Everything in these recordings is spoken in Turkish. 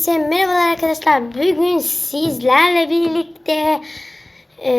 Herkese merhabalar arkadaşlar. Bugün sizlerle birlikte e,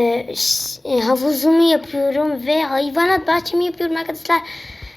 e, havuzumu yapıyorum ve hayvanat bahçemi yapıyorum arkadaşlar.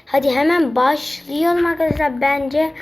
Hadi hemen başlayalım arkadaşlar bence.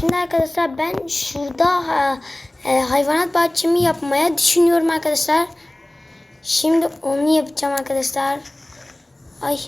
Şimdi arkadaşlar ben şurada e, hayvanat bahçemi yapmaya düşünüyorum arkadaşlar. Şimdi onu yapacağım arkadaşlar. Ay.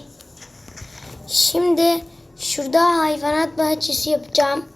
Şimdi şurada hayvanat bahçesi yapacağım.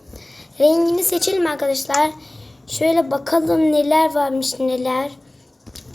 Rengini seçelim arkadaşlar. Şöyle bakalım neler varmış neler.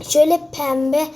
Şöyle pembe.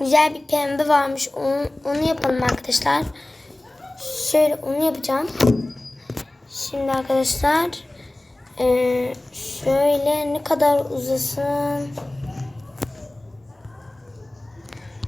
Güzel bir pembe varmış. Onu, onu yapalım arkadaşlar. Şöyle onu yapacağım. Şimdi arkadaşlar. eee, şöyle ne kadar uzasın.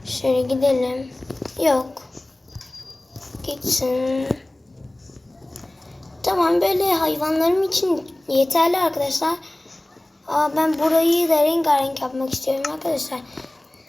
Şöyle gidelim. Yok. Gitsin. Tamam böyle hayvanlarım için yeterli arkadaşlar. Aa, ben burayı da rengarenk yapmak istiyorum arkadaşlar.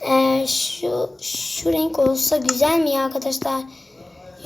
Ee, şu şu renk olsa güzel mi ya arkadaşlar?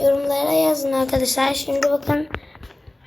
Yorumlara yazın arkadaşlar. Şimdi bakın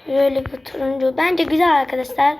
böyle bir turuncu. Bence güzel arkadaşlar.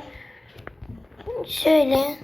Şöyle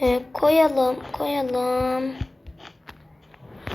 ee, koyalım koyalım.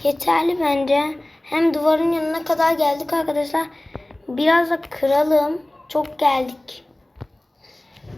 Yeterli bence. Hem duvarın yanına kadar geldik arkadaşlar. Biraz da kıralım. Çok geldik.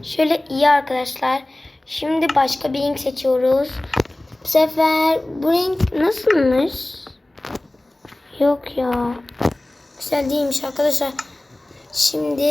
Şöyle iyi arkadaşlar. Şimdi başka bir renk seçiyoruz. Bu sefer bu renk nasılmış? Yok ya. Güzel değilmiş arkadaşlar. Şimdi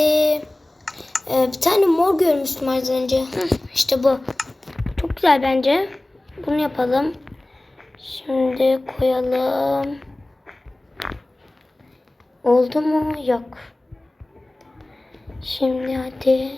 e, bir tane mor görmüştüm az önce. Heh, işte bu. Çok güzel bence. Bunu yapalım. Şimdi koyalım. Oldu mu? Yok. Şimdi hadi.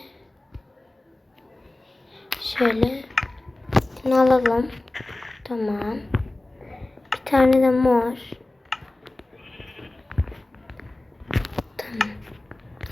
Şöyle. Bunu alalım. Tamam. Bir tane de mor. Tamam.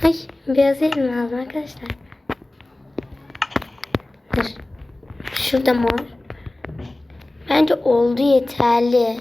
Ay beyaz elim lazım arkadaşlar. Dur. Şurada mor. Bence oldu yeterli.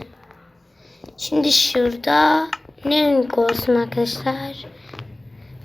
Şimdi şurada ne renk olsun arkadaşlar?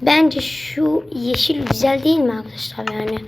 Bence şu yeşil güzel değil mi arkadaşlar yani?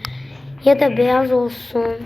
Ya da beyaz olsun.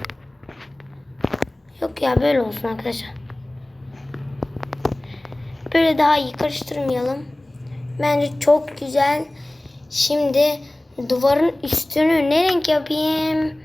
Yok ya böyle olsun arkadaşlar. Böyle daha iyi karıştırmayalım. Bence çok güzel. Şimdi duvarın üstünü ne renk yapayım?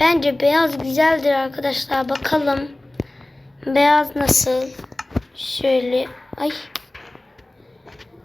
Bence beyaz güzeldir arkadaşlar. Bakalım. Beyaz nasıl? Şöyle. Ay.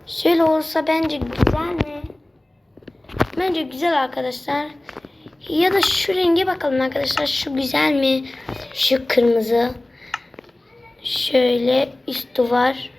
Şöyle olsa bence güzel mi? Bence güzel arkadaşlar. Ya da şu renge bakalım arkadaşlar. Şu güzel mi? Şu kırmızı. Şöyle üst duvar.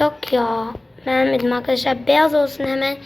Yok ya. Beğenmedim arkadaşlar. Beyaz olsun hemen.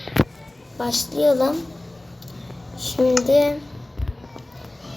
Başlayalım. Şimdi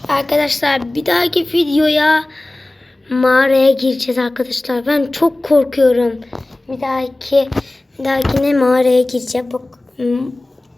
arkadaşlar bir dahaki videoya mağaraya gireceğiz arkadaşlar. Ben çok korkuyorum. Bir dahaki bir dahakine mağaraya gireceğim. Bak m-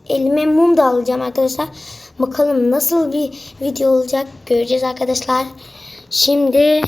elime mum da alacağım arkadaşlar. Bakalım nasıl bir video olacak göreceğiz arkadaşlar. Şimdi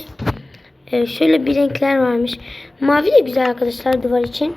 e, şöyle bir renkler varmış. Mavi de güzel arkadaşlar duvar için.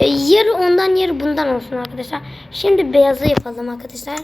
E, yarı ondan yarı bundan olsun arkadaşlar. Şimdi beyazı yapalım arkadaşlar.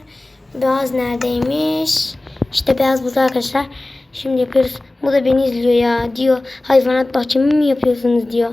Beyaz neredeymiş? İşte beyaz burada arkadaşlar. Şimdi yapıyoruz. Bu da beni izliyor ya. Diyor hayvanat bahçemi mi yapıyorsunuz diyor.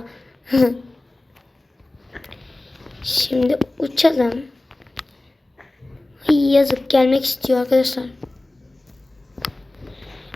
Şimdi uçalım. Ay, yazık gelmek istiyor arkadaşlar.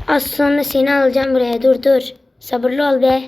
Az sonra seni alacağım buraya. Dur dur. Sabırlı ol be.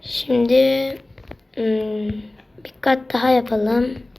Şimdi hmm, bir kat daha yapalım.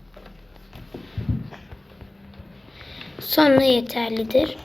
Sonra yeterlidir.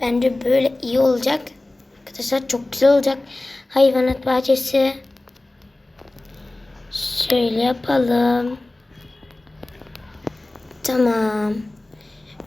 Bence böyle iyi olacak. Arkadaşlar çok güzel olacak. Hayvanat bahçesi. Şöyle yapalım. Tamam.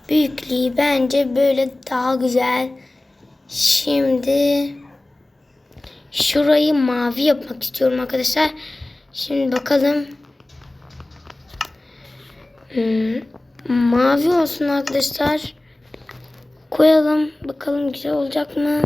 Büyüklüğü bence böyle daha güzel. Şimdi şurayı mavi yapmak istiyorum arkadaşlar. Şimdi bakalım. Hmm, mavi olsun arkadaşlar. Koyalım. Bakalım güzel olacak mı?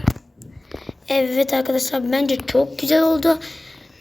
Evet arkadaşlar bence çok güzel oldu.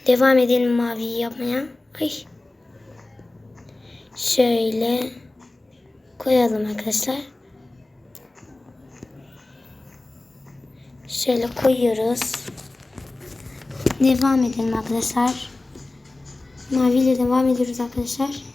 Devam edelim maviyi yapmaya. Ay. Şöyle koyalım arkadaşlar. Şöyle koyuyoruz. Devam edelim arkadaşlar. Maviyle devam ediyoruz arkadaşlar.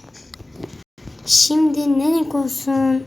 Şimdi ne renk olsun?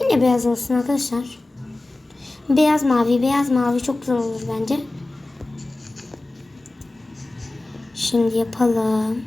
Yine beyaz olsun arkadaşlar. Beyaz mavi, beyaz mavi çok güzel olur bence. Şimdi yapalım.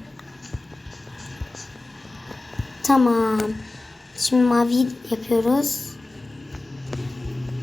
Tamam. Şimdi mavi yapıyoruz.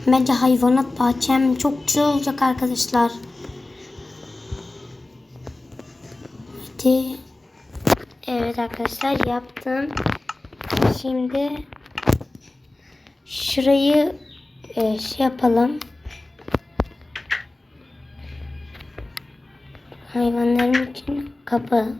Bence hayvanat bahçem çok güzel olacak arkadaşlar. Hadi. Evet arkadaşlar yaptım. Şimdi şurayı e, şey yapalım. Hayvanlarım için kapı.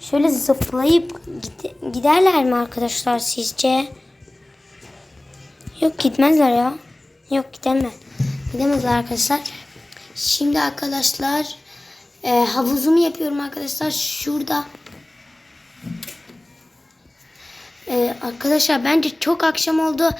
Şöyle zıplayıp gide- giderler mi arkadaşlar sizce? Yok gitmezler ya. Yok gidemez. Gidemezler arkadaşlar. Şimdi arkadaşlar e, havuzumu yapıyorum arkadaşlar. Şurada. Arkadaşlar bence çok akşam oldu.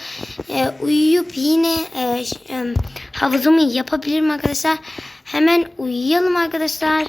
E, uyuyup yine e, e, havuzumu yapabilirim arkadaşlar. Hemen uyuyalım arkadaşlar.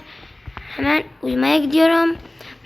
Hemen uyumaya gidiyorum.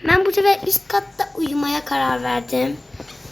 Ben bu sefer üst katta uyumaya karar verdim.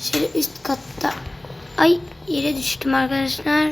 Şöyle üst katta. Ay yere düştüm arkadaşlar.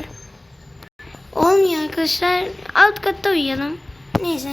Olmuyor arkadaşlar. Alt katta uyuyalım. Neyse.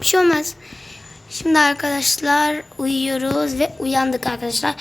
Bir şey olmaz. Şimdi arkadaşlar uyuyoruz ve uyandık arkadaşlar.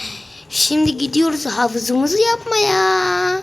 Şimdi gidiyoruz havuzumuzu yapmaya.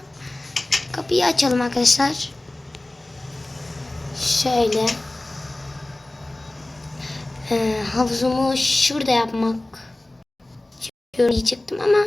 Kapıyı açalım arkadaşlar. Şöyle. Ee, havuzumu şurada yapmak diyecektim ama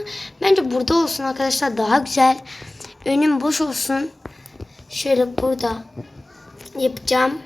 bence burada olsun arkadaşlar daha güzel. Önüm boş olsun. Şöyle burada yapacağım.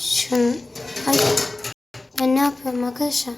Şunu. Ay. Ben ne yapıyorum arkadaşlar?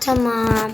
Tamam.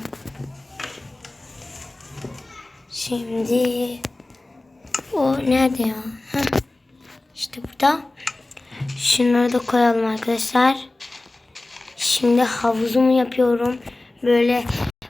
Şimdi o nerede ya? Heh. İşte burada. Şunları da koyalım arkadaşlar. Şimdi havuzumu yapıyorum. Böyle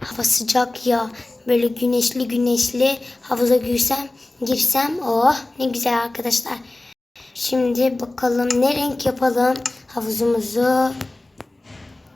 hava sıcak ya. Böyle güneşli güneşli havuza girsem, girsem oh ne güzel arkadaşlar. Şimdi bakalım ne renk yapalım havuzumuzu.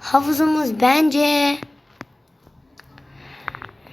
Havuzumuz bence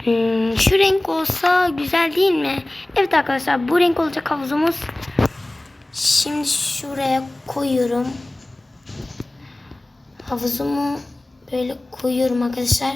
hmm, şu renk olsa güzel değil mi? Evet arkadaşlar bu renk olacak havuzumuz. Şimdi şuraya koyuyorum. Havuzumu böyle koyuyorum arkadaşlar.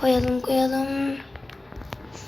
Koyalım koyalım.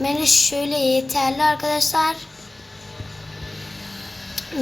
Bence şöyle yeterli arkadaşlar.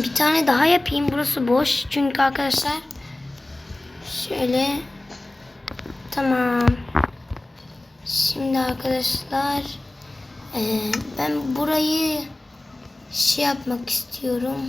Bir tane daha yapayım. Burası boş. Çünkü arkadaşlar şöyle tamam. Şimdi arkadaşlar eee, ben burayı şey yapmak istiyorum.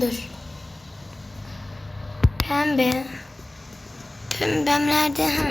Dur. Pembe. Pembem nerede? Ha.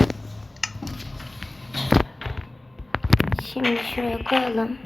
Şimdi şuraya koyalım.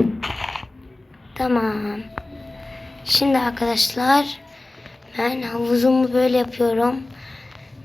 Tamam. Şimdi arkadaşlar ben havuzumu böyle yapıyorum.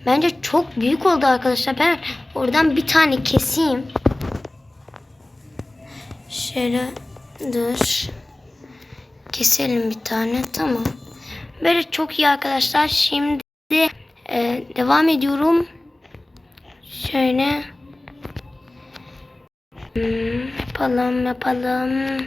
Bence çok büyük oldu arkadaşlar. Ben oradan bir tane keseyim. Şöyle dur. Keselim bir tane. Tamam. Böyle çok iyi arkadaşlar. Şimdi e, devam ediyorum. Şöyle. Hmm, yapalım yapalım.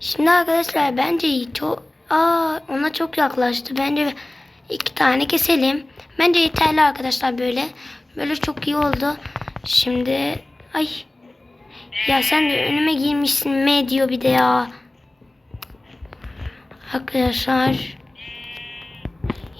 Şimdi arkadaşlar bence çok Aa, ona çok yaklaştı. Bence iki tane keselim. Bence yeterli arkadaşlar böyle. Böyle çok iyi oldu. Şimdi ay ya sen de önüme girmişsin me diyor bir de ya. Arkadaşlar.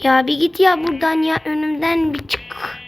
Ya bir git ya buradan ya önümden bir çık.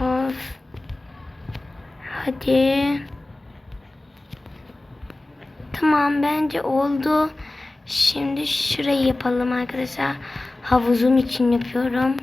Of. Hadi. Tamam bence oldu. Şimdi şurayı yapalım arkadaşlar. Havuzum için yapıyorum.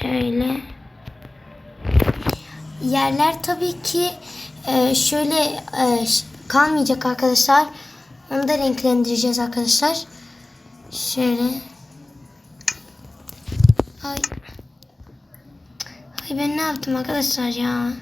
Şöyle. Yerler tabii ki e, şöyle e, kalmayacak arkadaşlar. Onu da renklendireceğiz arkadaşlar. Şöyle. Ay. Ay ben ne yaptım arkadaşlar ya?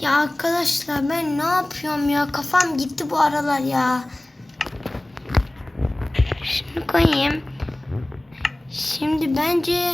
Ya arkadaşlar ben ne yapıyorum ya? Kafam gitti bu aralar ya. Şunu koyayım. Şimdi bence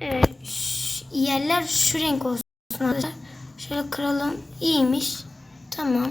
e, yerler şu renk olsun arkadaşlar. Şöyle kıralım. İyiymiş. Tamam.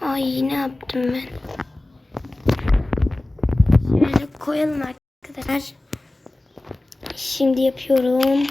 Ay ne yaptım ben? Şöyle koyalım arkadaşlar. Şimdi yapıyorum.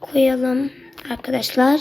Koyalım arkadaşlar.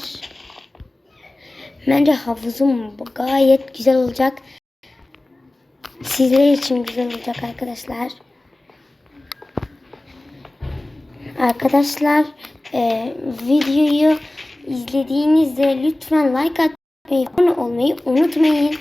Bence havuzum gayet güzel olacak. Sizler için güzel olacak arkadaşlar. Arkadaşlar e, videoyu izlediğinizde lütfen like atmayı, abone olmayı unutmayın.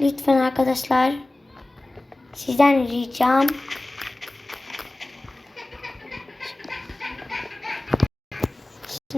Lütfen arkadaşlar. Sizden ricam.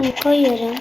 Şimdi koyuyorum.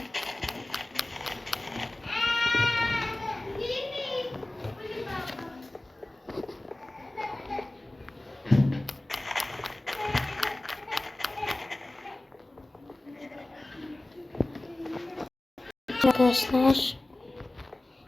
Arkadaşlar.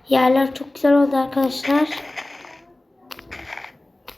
Yerler çok güzel oldu arkadaşlar.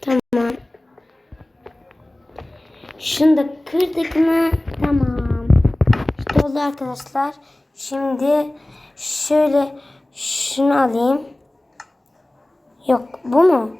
Tamam. Şunu da kırdık mı? Arkadaşlar. Şimdi şöyle şunu alayım. Yok bu mu?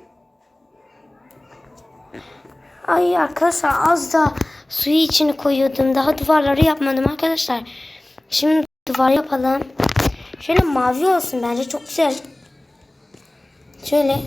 Ay arkadaşlar az da suyu içine koyuyordum. Daha duvarları yapmadım arkadaşlar. Şimdi duvar yapalım. Şöyle mavi olsun bence çok güzel. Şöyle.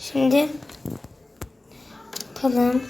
Şimdi yapalım.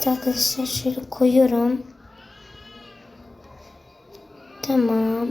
Evet Arkadaşlar şöyle koyuyorum. Tamam.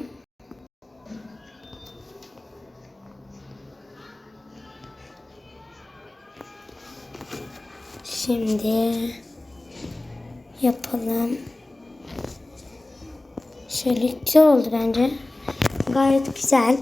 Şimdi yapalım. Şöyle güzel oldu bence. Gayet güzel.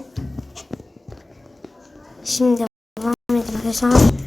Şimdi devam edelim arkadaşlar.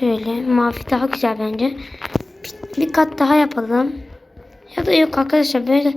Şöyle mavi daha güzel bence. Bir, bir kat daha yapalım. Ya da yok arkadaşlar böyle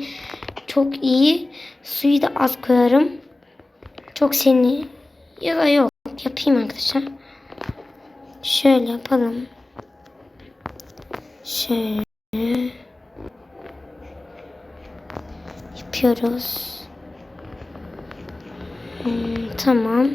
çok iyi. Suyu da az koyarım. Çok seni ya da yok. Yapayım arkadaşlar. Şöyle yapalım. Şöyle yapıyoruz. Hmm, tamam.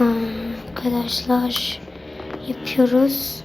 Arkadaşlar yapıyoruz.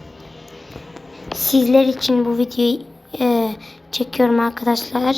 Sizler için bu videoyu e, çekiyorum arkadaşlar.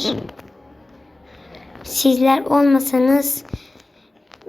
Sizler olmasanız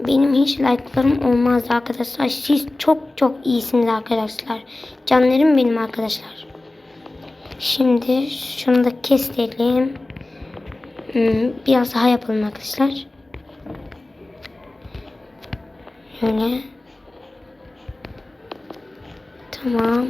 benim hiç like'larım olmazdı arkadaşlar. Siz çok çok iyisiniz arkadaşlar. Canlarım benim arkadaşlar. Şimdi şunu da keselim. Hmm, Biraz daha yapalım arkadaşlar. Şöyle. Tamam.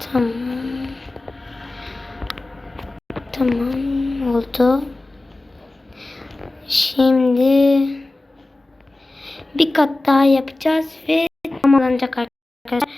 Tamam. Tamam oldu. Şimdi bir kat daha yapacağız ve tamamlanacak arkadaşlar.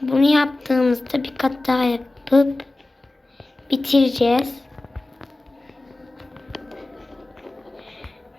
Bunu yaptığımızda bir kat daha yapıp bitireceğiz.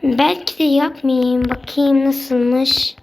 Belki de yapmayayım. Bakayım nasılmış.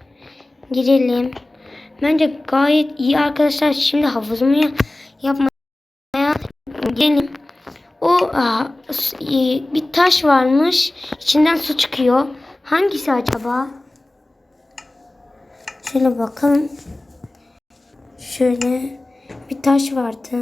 Girelim. Bence gayet iyi arkadaşlar. Şimdi ya- yapmaya girelim. O s- e, bir taş varmış. İçinden su çıkıyor. Hangisi acaba? Şöyle bakalım. Şöyle bir taş vardı.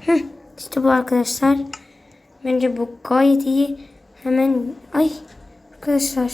Heh, işte bu arkadaşlar. Bence bu gayet iyi. Hemen ay arkadaşlar.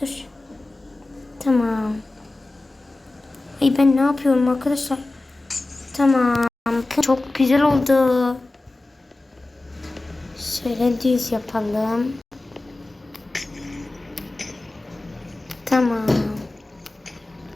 Dur. Tamam. Ay ben ne yapıyorum arkadaşlar? Tamam. Çok güzel oldu. Şöyle düz yapalım. Tamam.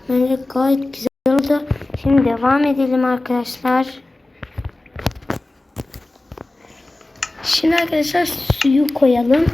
Bence gayet güzel oldu. Şimdi devam edelim arkadaşlar. Şimdi arkadaşlar suyu koyalım.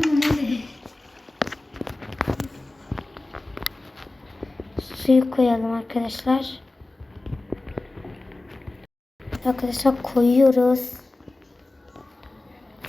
Suyu koyalım arkadaşlar. Arkadaşlar koyuyoruz.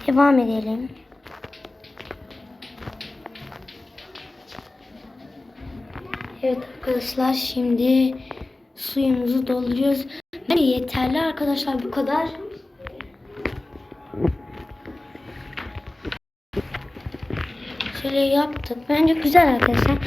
Devam edelim. Evet arkadaşlar şimdi suyumuzu dolduruyoruz. Bence yeterli arkadaşlar bu kadar. Şöyle yaptık. Bence güzel arkadaşlar.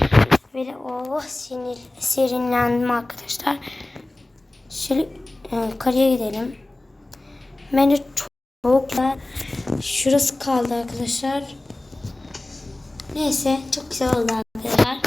Böyle oh sinir, serinlendim arkadaşlar. Şöyle e, yukarıya gidelim. Bence çok, güzel. Şurası kaldı arkadaşlar. Neyse çok güzel oldu arkadaşlar.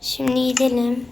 Şimdi gidelim.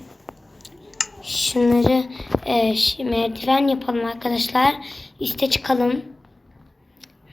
Şunları e, merdiven yapalım arkadaşlar. Üste çıkalım.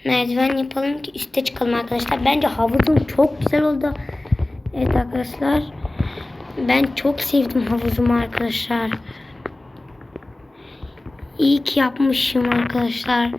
Merdiven yapalım ki üste çıkalım arkadaşlar. Bence havuzum çok güzel oldu. Evet arkadaşlar. Ben çok sevdim havuzumu arkadaşlar. İyi ki yapmışım arkadaşlar.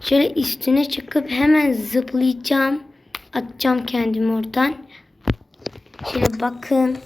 Şöyle üstüne çıkıp hemen zıplayacağım. Atacağım kendimi oradan. Şöyle bakın.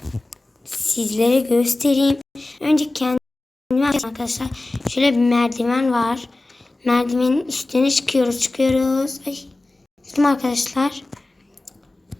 Sizlere göstereyim. Önce kendimi arkadaşlar. Şöyle bir merdiven var. Merdivenin üstüne çıkıyoruz. Çıkıyoruz. Ay. Çıktım arkadaşlar.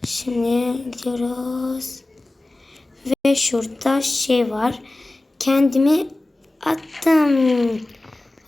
Şimdi gidiyoruz. Ve şurada şey var. Kendimi attım.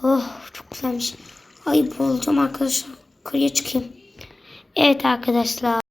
Oh çok güzelmiş. Ay boğulacağım arkadaşlar. Yukarıya çıkayım. Evet arkadaşlar.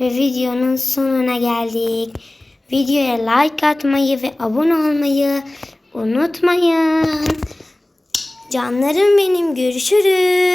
Ve videonun sonuna geldik. Videoya like atmayı ve abone olmayı unutmayın. Canlarım benim görüşürüz.